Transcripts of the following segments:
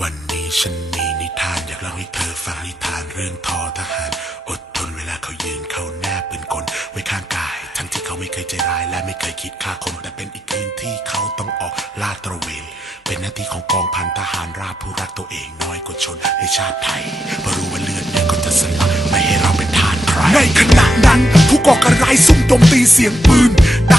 วันนี้ฉันมีนิทานอยากเล่าให้เธอฟังนิทานเรื่องทอทหาร อดทนเวลาเขายืนเขาแนบปืนกลไว้ข้างกาย ทั้งที่เขาไม่เคยใจร้ายและไม่เคยคิดฆ่าคนแต่เป็นอีกคืนที่เขาต้องออกลาดตระเวน เป็นหน้าที่ของกองพันทหารราบผู้รักตัวเองน้อยกว่าชนในชาติไทยเพราะรู้ว่าเลือดเนี่ยก็จะสลับไม่ให้เราเป็นทาสใครในขณะนั้น ก่อการร้ายซุ่มโจมตีเสียงปืน ดั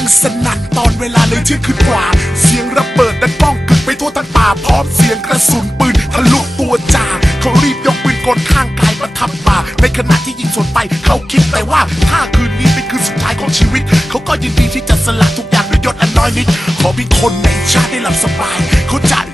งสนั่นตอนเวลาเลยเที่ยงคืนกว่า เสียงระเบิดดังก้องกึกไปทั่วทั้งป่าพร้อมเสียงกระสุนปืนทะลุตัวจ่าเขารีบยกปืนกลข้างกายมาทับบ่าในขณะที่ยิงสวนไปเขาคิดแต่ว่าถ้าคืนนี้เป็นคืนสุดท้ายของชีวิต เขาก็ยินดีที่จะสละทุกอย่างด้วยยศอันน้อยนิด ขอเพียงคนในชาติได้หลับสบายเขาจะ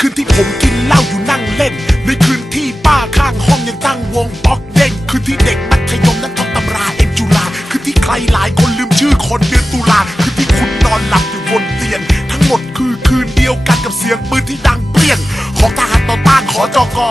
คืนที่ผมกินเหล้าอยู่นั่งเล่น ในคืนที่ป้าข้างห้องยังตั้งวงป๊อกเด้งคืนที่เด็กมัธยมนั้นท่องตำราเอ็นจุลาคืนที่ใครหลายคนลืมชื่อคนเดือนตุลาคืนที่คุณนอนหลับอยู่บนเตียงทั้งหมดคือคืนเดียวกันกับเสียงปืนที่ดังเปรี้ยงของทหารต่อต้านขอจอกอ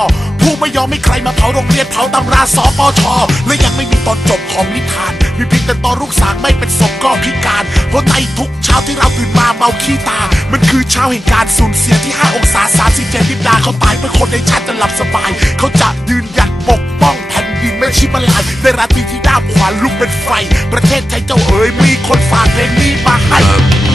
ไม่ยอมให้ใครมาเผาโรงเรียนเผาตำราสปชและยังไม่มีตอนจบของนิทาน มีเพียงแต่ตอนลูกสางไม่เป็นศพก็พิการ เพราะในทุกเช้าที่เราตื่นมาเมาขี้ตา มันคือเช้าแห่งการสูญเสียที่ 5 องศา37ดิบดาเขาตายเพื่อคนในชาติจะหลับสบาย เขาจะยืนหยัดปกป้องแผ่นดินไม่ชิมาลายในราตรีที่ด้ามขวานลุกเป็นไฟ ประเทศไทยเจ้าเอ๋ยมีคนฝากเพลงนี้มา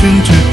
甚至。